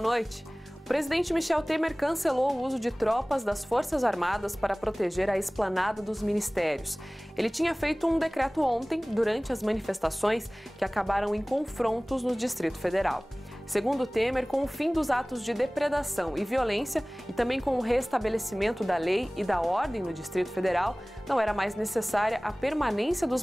boa noite. O presidente Michel Temer cancelou o uso de tropas das Forças Armadas para proteger a esplanada dos ministérios. Ele tinha feito um decreto ontem, durante as manifestações que acabaram em confrontos no Distrito Federal. Segundo Temer, com o fim dos atos de depredação e violência e também com o restabelecimento da lei e da ordem no Distrito Federal, não era mais necessária a permanência dos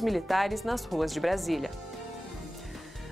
militares nas ruas de Brasília.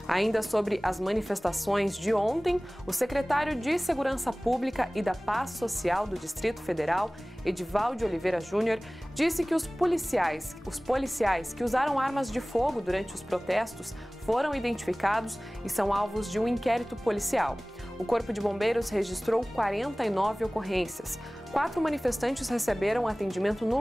Ainda sobre as manifestações de ontem, o secretário de Segurança Pública e da Paz Social do Distrito Federal, Edivaldo Oliveira Júnior, disse que os policiais, os policiais que usaram armas de fogo durante os protestos foram identificados e são alvos de um inquérito policial. O Corpo de Bombeiros registrou 49 ocorrências. Quatro manifestantes receberam atendimento no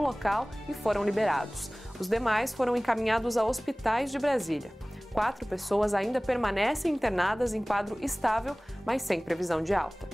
local e foram liberados. Os demais foram encaminhados a hospitais de Brasília. Quatro pessoas ainda permanecem internadas em quadro estável, mas sem previsão de alta.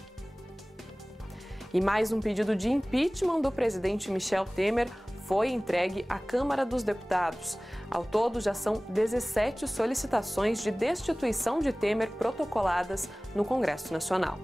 E mais um pedido de impeachment do presidente Michel Temer foi entregue à Câmara dos Deputados. Ao todo, já são 17 solicitações de destituição de Temer protocoladas no Congresso Nacional.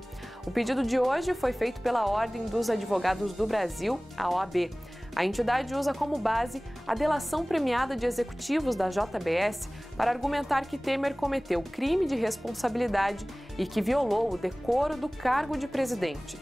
O pedido de hoje foi feito pela Ordem dos Advogados do Brasil, a OAB. A entidade usa como base a delação premiada de executivos da JBS para argumentar que Temer cometeu crime de responsabilidade e que violou o decoro do cargo de presidente.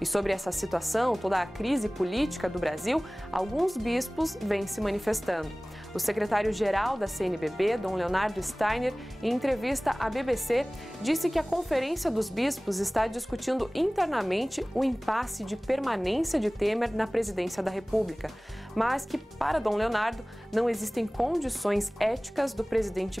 E sobre essa situação, toda a crise política do Brasil, alguns bispos vêm se manifestando. O secretário-geral da CNBB, Dom Leonardo Steiner, em entrevista à BBC, disse que a Conferência dos Bispos está discutindo internamente o impasse de permanência de Temer na presidência da República, mas que, para Dom Leonardo, não existem condições éticas do presidente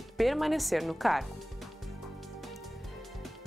permanecer no cargo.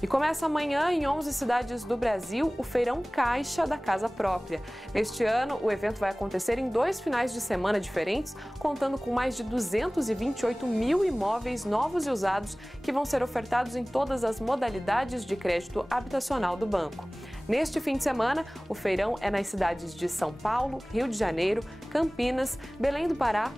E começa amanhã em 11 cidades do Brasil o Feirão Caixa da Casa Própria. Neste ano, o evento vai acontecer em dois finais de semana diferentes, contando com mais de 228 mil imóveis novos e usados que vão ser ofertados em todas as modalidades de crédito habitacional do banco. Neste fim de semana, o feirão é nas cidades de São Paulo, Rio de Janeiro, Campinas, Belém do Pará,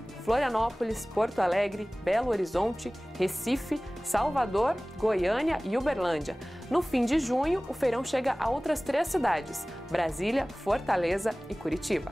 Florianópolis, Porto Alegre, Belo Horizonte, Recife, Salvador, Goiânia e Uberlândia. No fim de junho, o feirão chega a outras três cidades: Brasília, Fortaleza e Curitiba.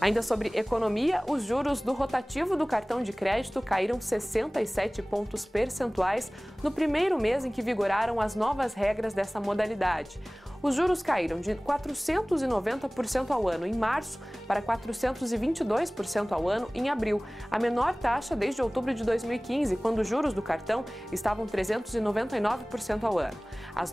Ainda sobre economia, os juros do rotativo do cartão de crédito caíram 67 pontos percentuais no primeiro mês em que vigoraram as novas regras dessa modalidade. Os juros caíram de 490% ao ano em março para 422% ao ano em abril, a menor taxa desde outubro de 2015, quando os juros do cartão estavam 399% ao ano. As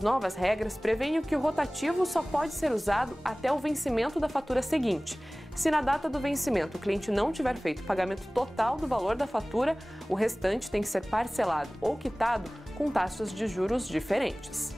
novas regras preveem que o rotativo só pode ser usado até o vencimento da fatura seguinte. Se na data do vencimento o cliente não tiver feito o pagamento total do valor da fatura, o restante tem que ser parcelado ou quitado com taxas de juros diferentes.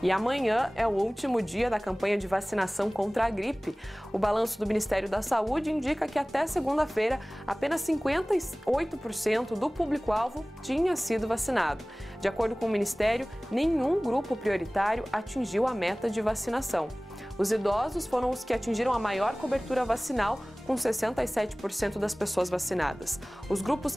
E amanhã é o último dia da campanha de vacinação contra a gripe. O balanço do Ministério da Saúde indica que até segunda-feira apenas 58% do público-alvo tinha sido vacinado. De acordo com o Ministério, nenhum grupo prioritário atingiu a meta de vacinação. Os idosos foram os que atingiram a maior cobertura vacinal, com 67% das pessoas vacinadas. Os grupos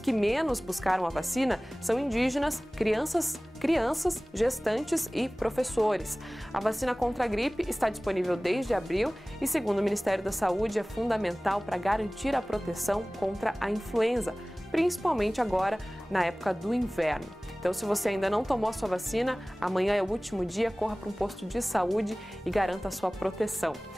que menos buscaram a vacina são indígenas, crianças, crianças, gestantes e professores. A vacina contra a gripe está disponível desde abril e, segundo o Ministério da Saúde, é fundamental para garantir a proteção contra a influenza, principalmente agora na época do inverno. Então, se você ainda não tomou a sua vacina, amanhã é o último dia, corra para um posto de saúde e garanta a sua proteção.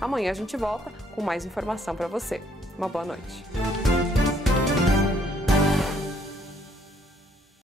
Amanhã a gente volta com mais informação para você. Uma boa noite.